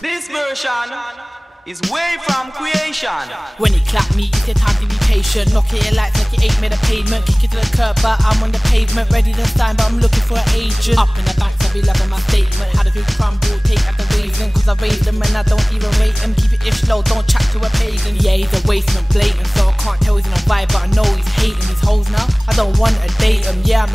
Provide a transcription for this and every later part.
This version is way from creation. When he clap me, it's your time to be patient. Knock it lights like it ain't made a pavement. Kick it to the curb, but I'm on the pavement. Ready to sign, but I'm looking for an agent. Up in the banks, I be loving my statement. How to do crumble, take out the raisin. Cause I raised them and I don't even rate them. Keep it ish low, don't chat to a pagan. Yeah, he's a waste wasteman, blatant. So I can't tell he's in a vibe, but I know he's hating these hoes now. I don't want to date him. Yeah, I'm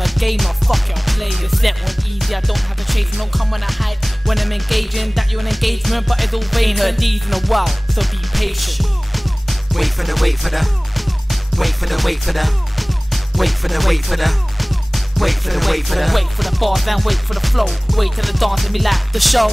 a gamer. Fuck it, I'll play it. Set one easy, I don't have to chase. Don't come when I hide. When I'm engaging, that you're an engagement, but it's all vain. Heard these in a while, so be patient. Wait for the, wait for the, wait for the, wait for the, wait for the, wait for the, wait for the, wait for the. Wait for the bars and wait for the flow. Wait till the dance and me like the show.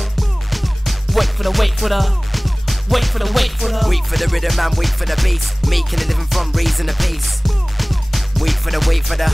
Wait for the wait for the. Wait for the wait for the. Wait for the rhythm and wait for the bass, making a living from raising the pace. Wait for the, wait for the,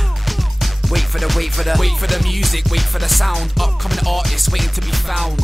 wait for the, wait for the. Wait for the music, wait for the sound. Upcoming artists waiting to be found.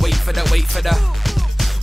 Wait for the, wait for the,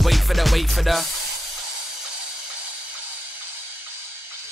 wait for the, wait for the.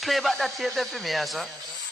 Play back that tape there for me, sir.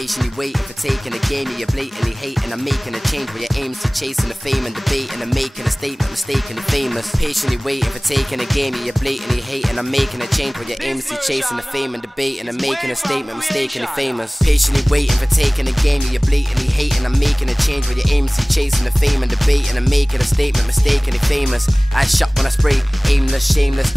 Patiently waiting for taking a game that you're blatantly hating. I'm making a change where your aims to chasing the fame and debating and I'm making a statement, mistakenly famous. Patiently waiting for taking a game that you're blatantly hating. I'm making a change where your aims to chasing the fame and debating and I'm making a statement, mistakenly famous. Patiently waiting for taking a game that you're blatantly hating. I'm making a change where your aims to chasing the fame and debating and I'm making a statement, mistakenly famous. I shot when I spray, aimless, shameless.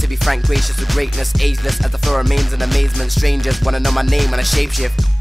To be frank, gracious with greatness, ageless as the floor remains in amazement. Strangers wanna know my name when I shapeshift.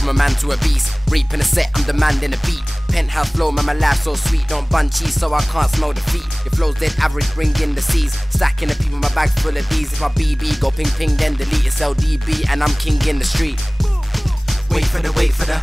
From a man to a beast, reaping a set, I'm demanding a beat. Penthouse flow, man, my life so sweet, don't bun so I can't smell defeat. Your flow's dead average, bring in the seas. Stacking the people, my bag full of these. If my BB go ping ping, then delete it's LDB, and I'm king in the street. Wait for the, wait for the,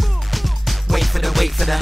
wait for the, wait for the,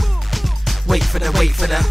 wait for the, wait for the,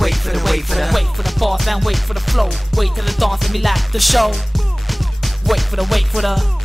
wait for the, wait for the. Wait for the bars and wait for the flow. Wait till the dance and me like the show. Wait for the wait for the.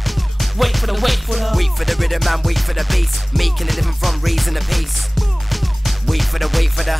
Wait for the wait for the. Wait for the rhythm and wait for the bass, making a living from raising the pace. Wait for the, wait for the,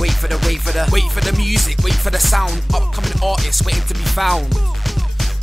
wait for the, wait for the. Wait for the music, wait for the sound. Upcoming artists waiting to be found.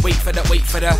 Wait for the, wait for the.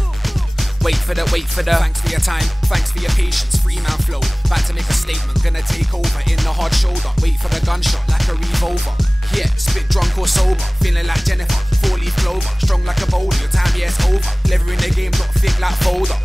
Wait for the, wait for the. Thanks for your time, thanks for your patience. Free man flow, back to make a statement. Gonna take over in the hard shoulder. Wait for the gunshot like a revolver. Yeah, spit drunk or sober. Feeling like Jennifer, four leaf clover. Strong like a boulder, your time, yeah, it's over. Clever in the game, thick like folder.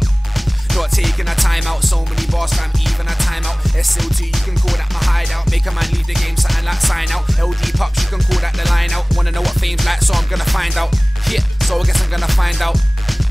Not taking a time out, so many bars, fam, even a timeout. SL2, you can call that my hideout. Make a man leave the game, something like sign out. LD pops, you can call that the line out. Wanna know what fame's like, so I'm gonna find out. Yeah, so I guess I'm gonna find out.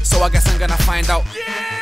So I guess I'm gonna find out. Yeah,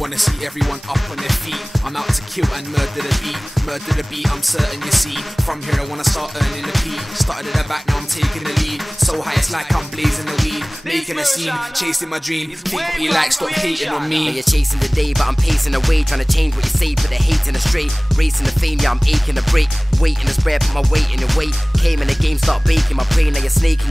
wanna see everyone up on their feet. I'm out to kill and murder the beat. Murder the beat, I'm certain you see. From here, I wanna start earning the P. Started at the back, now I'm taking the lead. So high, it's like I'm blazing the weed. Making a scene, chasing my dream. Think what you like, stop hating on Yeah, me. you're chasing the day, but I'm pacing away, trying to change what you say, put the hate in the straight. Racing the fame, yeah, I'm aching to break. Waiting to spread, put my weight in the weight. Came in the game, start baking my brain. Now you're snaking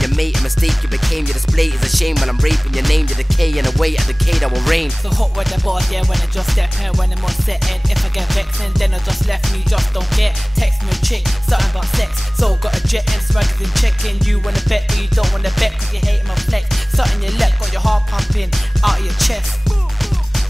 your mate. A mistake you became, your display is a shame when I'm raping your name. You decay in a way, a decay that will reign. So hot with the bars, yeah, when I just step in, when I'm on setting. If I get vexing, then I just left me, just don't get. Text me a chick, something about sex. So got a jet and swaggers and checking. You wanna bet, but you don't wanna bet, cause you hate my flex. Something you let, got your heart pumping out of your chest.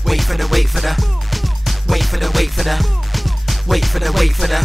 Wait for the, wait for the, wait for the, wait for the, wait for the, wait for the,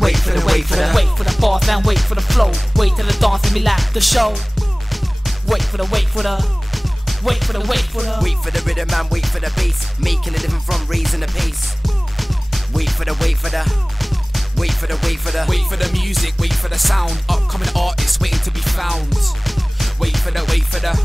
wait for the, wait for the. Wait for the bars and wait for the flow. Wait till the dance and me like the show. Wait for the wait for the. Wait for the wait for the. Wait for the rhythm and wait for the bass, making a living from raising the pace. Wait for the, wait for the, wait for the, wait for the. Wait for the music, wait for the sound. Upcoming artists waiting to be found. Wait for the, wait for the,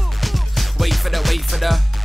wait for the, wait for the.